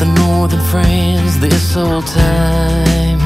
than friends this whole time.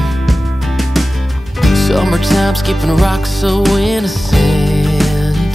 Summertime skipping rocks so innocent.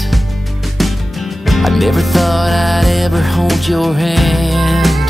I never thought I'd ever hold your hand.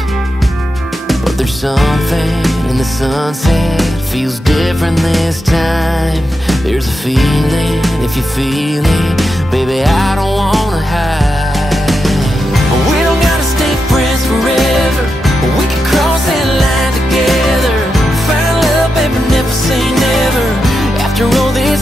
But there's something in the sunset feels different this time. There's a feeling if you feel it, baby. I don't wanna hide.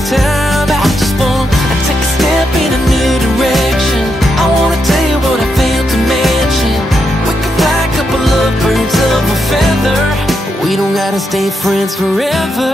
Time, I just want to take a step in a new direction. I wanna tell you what I failed to mention. We can fly a couple of birds of a feather. We don't gotta stay friends forever.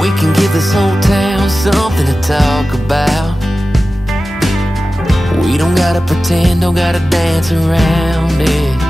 We can give this whole town something to talk about. We don't gotta pretend, don't gotta dance around it.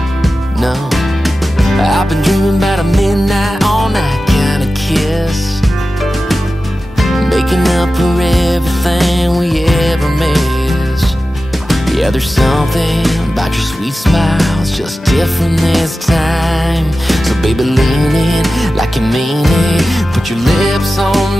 Yeah, there's something about your sweet smile, it's just different this time. So, baby, lean in like you mean it. Put your lips on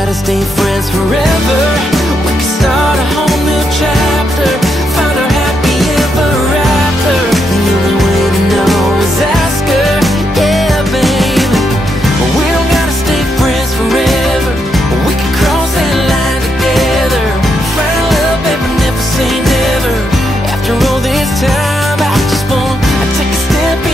gotta stay friends forever.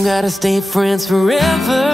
Don't gotta stay friends forever.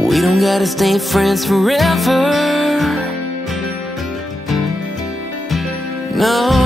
We don't gotta stay friends forever. No.